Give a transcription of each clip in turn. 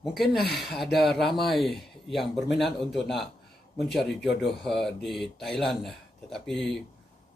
Mungkin ada ramai yang berminat untuk nak mencari jodoh uh, di Thailand tetapi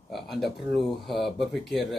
uh, anda perlu berfikir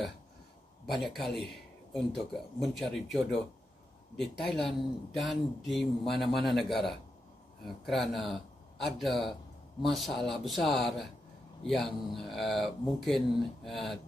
banyak kali untuk mencari jodoh di Thailand dan di mana-mana negara. Kerana ada masalah besar yang mungkin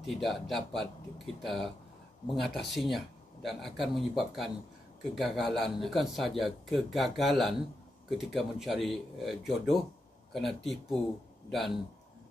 tidak dapat kita mengatasinya dan akan menyebabkan kegagalan bukan saja kegagalan ketika mencari uh, jodoh kena tipu dan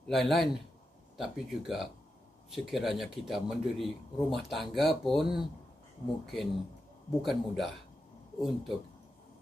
lain-lain tapi juga sekiranya kita mendiri rumah tangga pun mungkin bukan mudah untuk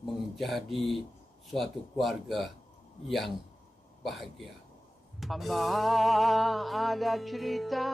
menjadi suatu keluarga yang bahagia. Hamba ada cerita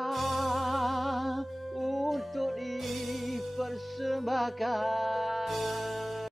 untuk dipersembahkan.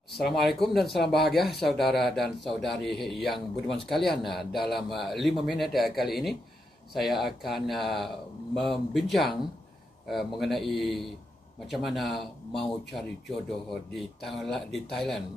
Assalamualaikum dan salam bahagia saudara dan saudari yang budiman sekalian. Dalam uh, lima minit uh, kali ini, saya akan uh, membincang mengenai macam mana mau cari jodoh di Thailand.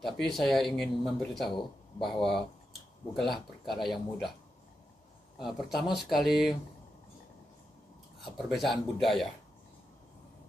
Tapi saya ingin memberitahu bahawa bukanlah perkara yang mudah. Pertama sekali, perbezaan budaya.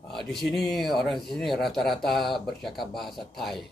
Uh, di sini orang di sini rata-rata bercakap bahasa Thai.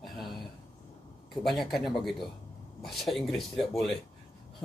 Uh, kebanyakannya begitu. Bahasa Inggris tidak boleh.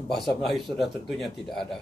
Bahasa Melayu sudah tentunya tidak ada.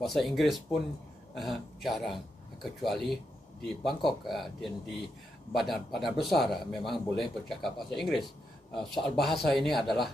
Bahasa Inggris pun uh, jarang kecuali di Bangkok uh, dan di badan-badan besar uh, memang boleh bercakap bahasa Inggris. Uh, soal bahasa ini adalah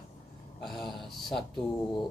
uh, satu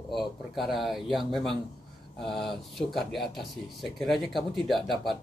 uh, perkara yang memang Uh, sukar diatasi. Sekiranya kamu tidak dapat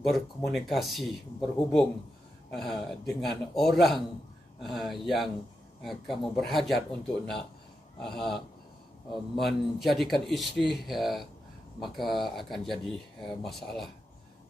berkomunikasi, berhubung uh, dengan orang uh, yang uh, kamu berhajat untuk nak uh, uh, menjadikan istri, uh, maka akan jadi uh, masalah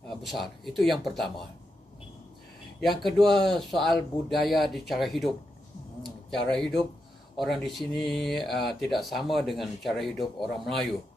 uh, besar. Itu yang pertama. Yang kedua soal budaya di cara hidup. Cara hidup orang di sini uh, tidak sama dengan cara hidup orang Melayu.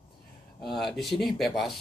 Ah, di sini bebas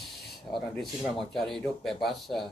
orang di sini memang cara hidup bebas uh,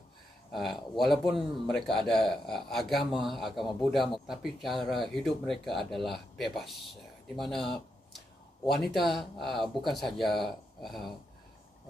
uh, walaupun mereka ada uh, agama agama Buddha tapi cara hidup mereka adalah bebas di mana wanita uh, bukan saja uh,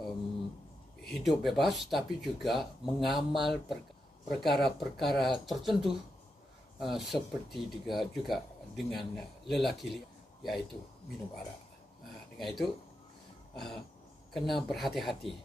um, hidup bebas tapi juga mengamal perkara-perkara tertentu uh, seperti juga, juga dengan lelaki yaitu minum arak. Uh, dengan itu uh, kena berhati-hati.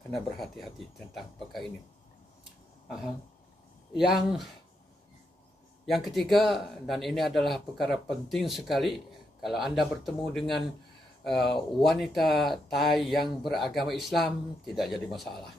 Kena berhati-hati tentang perkara ini. Aha. Yang yang ketiga dan ini adalah perkara penting sekali kalau anda bertemu dengan uh, wanita Thai yang beragama Islam tidak jadi masalah.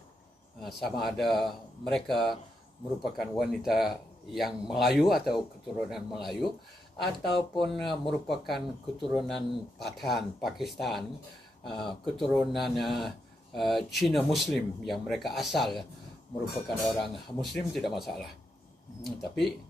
Uh, sama ada mereka merupakan wanita yang Melayu atau keturunan Melayu ataupun uh, merupakan keturunan Pathan Pakistan Uh, keturunan uh, uh, Cina Muslim yang mereka asal merupakan orang Muslim tidak masalah. Hmm, tapi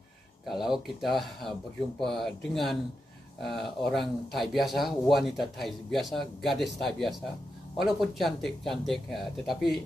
kalau kita uh, berjumpa dengan uh, orang Thai biasa, wanita Thai biasa, gadis Thai biasa, walaupun cantik-cantik, uh, tetapi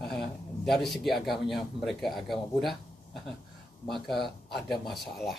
uh, dari segi agamanya mereka agama Buddha, uh, maka ada masalah.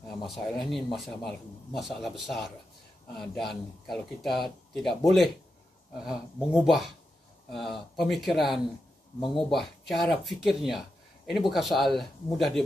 Uh, masalah ini masalah masalah besar. Ah, dan kalau kita tidak boleh uh, mengubah uh, pemikiran, mengubah cara fikirnya, ini bukan soal mudah di,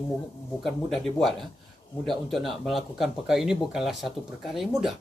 bukan mudah dibuat. Uh. Mudah untuk nak melakukan perkara ini bukanlah satu perkara yang mudah.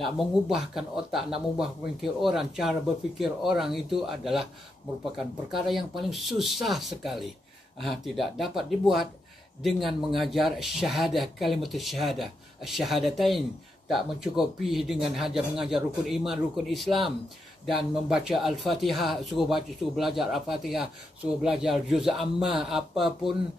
Nak mengubahkan otak, nak mengubah pemikiran orang, cara berfikir orang itu adalah merupakan perkara yang paling susah sekali. Tidak dapat dibuat dengan mengajar syahadah kalimat syahadah syahadatain tak mencukupi dengan hanya mengajar rukun iman, rukun Islam dan membaca Al-Fatihah, suruh baca, suruh belajar Al-Fatihah, suruh belajar juz amma, apapun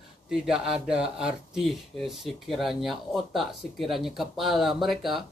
tidak ada arti eh, sekiranya otak, sekiranya kepala mereka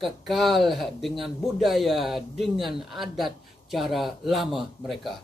kekal dengan budaya, dengan adat cara lama mereka.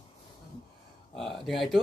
Ah, dengan itu,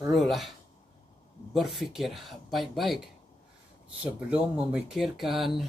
perlulah berfikir baik-baik sebelum memikirkan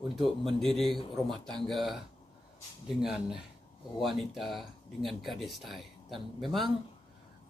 untuk mendiri rumah tangga dengan wanita dengan gadis Thai dan memang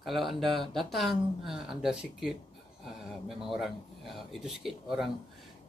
kalau anda datang uh, anda sikit uh, memang orang uh, itu sikit orang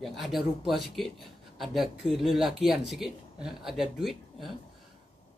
yang ada rupa sikit ada kelelakian sikit ada duit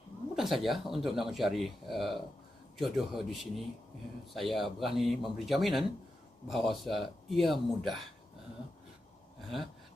mudah saja untuk nak mencari jodoh di sini. Saya berani memberi jaminan bahawa ia mudah.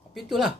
Tapi itulah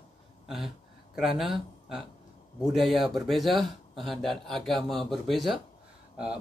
uh, kerana uh, budaya berbeza uh, dan agama berbeza,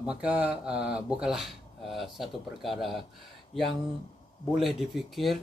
maka bukanlah satu perkara yang boleh difikir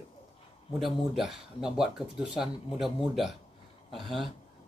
mudah-mudah nak buat keputusan mudah-mudah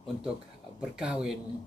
untuk berkahwin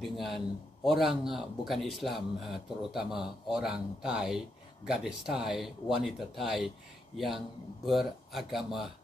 dengan orang bukan Islam terutama orang Thai, gadis Thai, wanita Thai yang beragama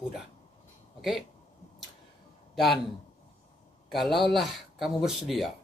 Buddha. Okey. Dan kalaulah kamu bersedia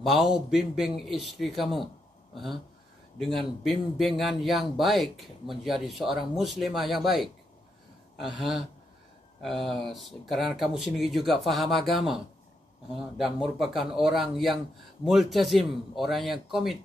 mau bimbing isteri kamu uh, dengan bimbingan yang baik menjadi seorang muslimah yang baik. Uh, kerana kamu sendiri juga faham agama. Ha, dan merupakan orang yang multazim, orang yang komit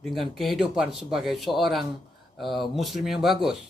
dengan kehidupan sebagai seorang uh, muslim yang bagus.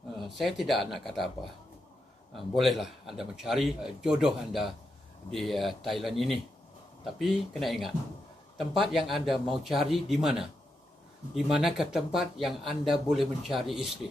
Uh, saya tidak nak kata apa. Uh, bolehlah anda mencari uh, jodoh anda di uh, Thailand ini. Tapi kena ingat, tempat yang anda mau cari di mana? Di manakah tempat yang anda boleh mencari isteri?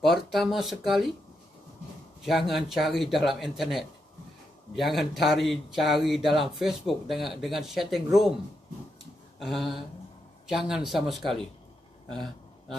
Pertama sekali, jangan cari dalam internet jangan cari cari dalam Facebook dengan dengan chatting room. Uh, jangan sama sekali. Uh,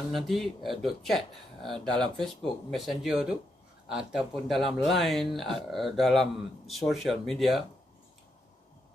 nanti uh, dot chat uh, dalam Facebook Messenger tu ataupun dalam line uh, dalam social media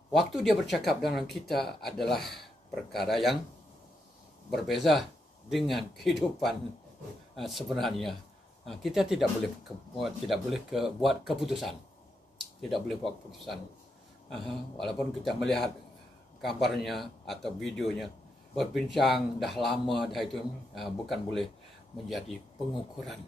waktu dia bercakap dengan kita adalah perkara yang berbeza dengan kehidupan uh, sebenarnya. Uh, kita tidak boleh ke, tidak boleh ke, buat keputusan tidak boleh buat keputusan. Uh, walaupun kita melihat gambarnya atau videonya berbincang dah lama dah itu uh, bukan boleh menjadi pengukuran.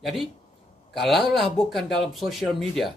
Jadi kalaulah bukan dalam social media,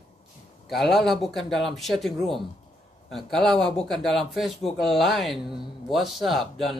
kalaulah bukan dalam chatting room, uh, kalaulah bukan dalam Facebook, Line, WhatsApp dan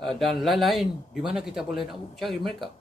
uh, dan lain-lain, di mana kita boleh nak cari mereka?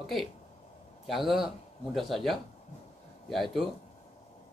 Okey, cara mudah saja, iaitu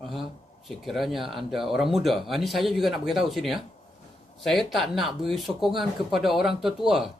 Aha. Sekiranya anda orang muda, ini saya juga nak beritahu sini ya. Saya tak nak beri sokongan kepada orang tertua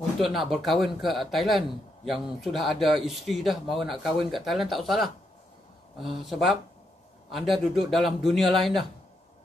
untuk nak berkahwin ke Thailand yang sudah ada isteri dah mahu nak kahwin ke Thailand tak usahlah. Uh, sebab anda duduk dalam dunia lain dah.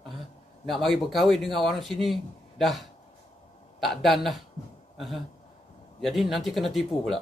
Uh, nak mari berkahwin dengan orang sini dah tak dan dah. Uh, jadi nanti kena tipu pula.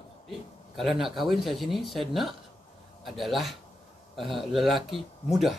Kalau nak kahwin saya sini, saya nak adalah uh, lelaki muda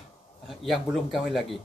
uh, yang belum kahwin lagi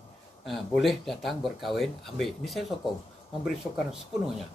uh, boleh datang berkahwin ambil ini saya sokong memberi sokongan sepenuhnya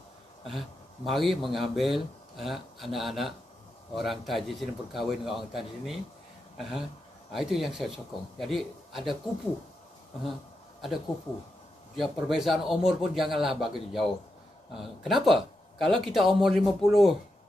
uh, mari mengambil uh, anak-anak orang taji sini berkahwin dengan orang taji sini uh, uh, itu yang saya sokong. Jadi ada kupu uh, ada kupu. Ya perbezaan umur pun janganlah bagi jauh. Uh, kenapa? Kalau kita umur 50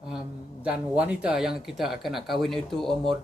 um, dan wanita yang kita akan nak kahwin itu umur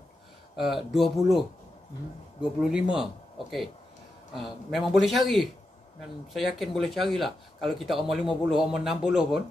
uh, 20 hmm, 25 okey. Uh, memang boleh cari. Dan saya yakin boleh carilah. Kalau kita umur 50 umur 60 pun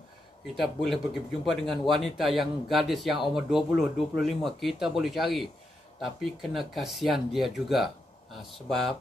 kita boleh pergi berjumpa dengan wanita yang gadis yang umur 20 25 kita boleh cari. Tapi kena kasihan dia juga. Uh, sebab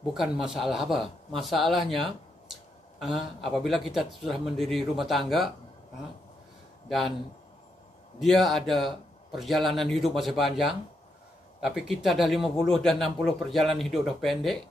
bukan masalah apa. Masalahnya uh, apabila kita sudah mendiri rumah tangga uh, dan dia ada perjalanan hidup masih panjang tapi kita dah 50 dan 60 perjalanan hidup dah pendek.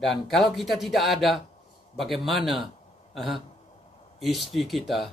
Dan kalau kita tidak ada, bagaimana isteri kita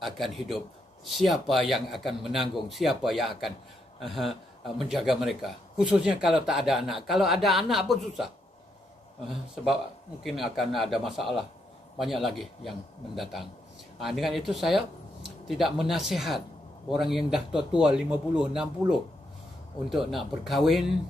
akan hidup? Siapa yang akan menanggung? Siapa yang akan menjaga mereka? Khususnya kalau tak ada anak. Kalau ada anak pun susah. Sebab mungkin akan ada masalah. Banyak lagi yang mendatang. Dengan itu saya tidak menasihat orang yang dah tua-tua 50, 60 untuk nak berkahwin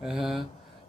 uh,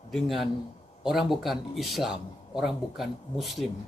dengan orang bukan Islam, orang bukan Muslim,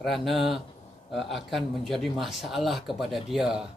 kerana uh, akan menjadi masalah kepada dia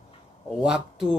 waktu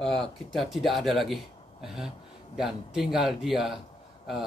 uh, kita tidak ada lagi uh, dan tinggal dia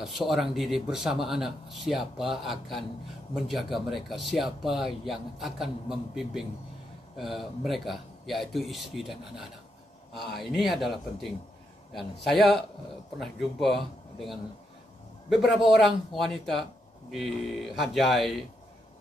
seorang diri bersama anak. Siapa akan menjaga mereka? Siapa yang akan membimbing mereka? Yaitu istri dan anak-anak. Ha, ini adalah penting. Dan saya pernah jumpa dengan beberapa orang wanita di Hajai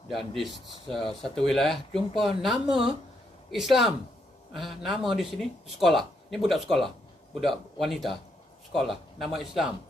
dan di uh, satu wilayah jumpa nama Islam. Uh, nama di sini sekolah. Ini budak sekolah, budak wanita sekolah. Nama Islam.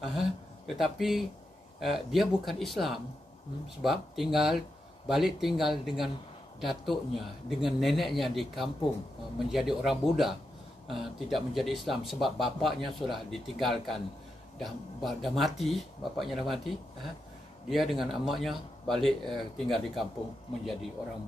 Uh, tetapi uh, dia bukan Islam hmm, sebab tinggal balik tinggal dengan datuknya, dengan neneknya di kampung uh, menjadi orang Buddha. Uh, tidak menjadi Islam sebab bapaknya sudah ditinggalkan dah dah mati bapaknya dah mati uh, dia dengan amaknya balik uh, tinggal di kampung menjadi orang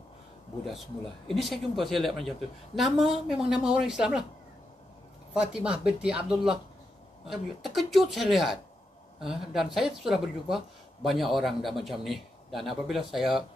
Buddha semula. Ini saya jumpa saya lihat macam tu. Nama memang nama orang Islam lah. Fatimah binti Abdullah. Terkejut saya lihat. Uh, dan saya sudah berjumpa banyak orang dah macam ni. Dan apabila saya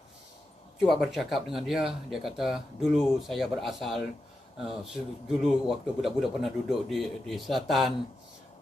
cuba bercakap dengan dia dia kata dulu saya berasal Uh, dulu waktu budak-budak pernah duduk di di selatan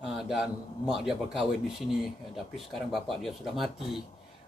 uh, dan mak dia berkahwin di sini. Uh, tapi sekarang bapa dia sudah mati.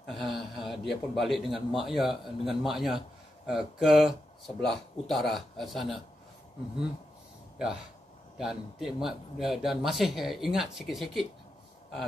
Uh, dia pun balik dengan maknya dengan maknya ke sebelah utara sana. Uh-huh. ya. Dan dan masih ingat sikit-sikit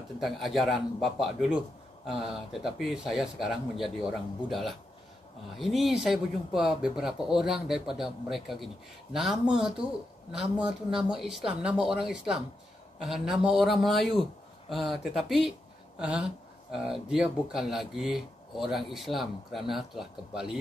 tentang ajaran bapa dulu. Tetapi saya sekarang menjadi orang Buddha lah. Ha, ini saya berjumpa beberapa orang daripada mereka gini. Nama tu, nama tu nama Islam, nama orang Islam, uh, nama orang Melayu. Uh, tetapi uh, uh, dia bukan lagi orang Islam kerana telah kembali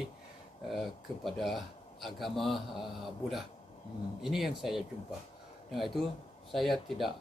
uh, kepada agama uh, Buddha. Hmm, ini yang saya jumpa. Dengan itu saya tidak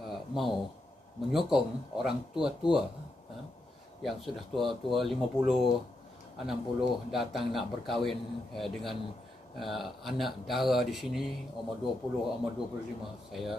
uh, mau menyokong orang tua-tua uh, yang sudah tua-tua 50 60 datang nak berkahwin uh, dengan uh, anak dara di sini umur 20 umur 25 saya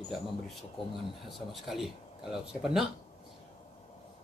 tidak memberi sokongan sama sekali. Kalau siapa nak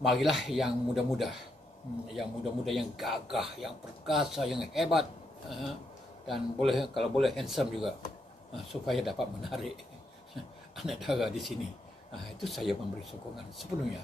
marilah yang muda-muda. Hmm, yang muda-muda yang gagah yang perkasa yang hebat. Uh, dan boleh kalau boleh handsome juga. Uh, supaya dapat menarik anak dara di sini. Uh, itu saya memberi sokongan sepenuhnya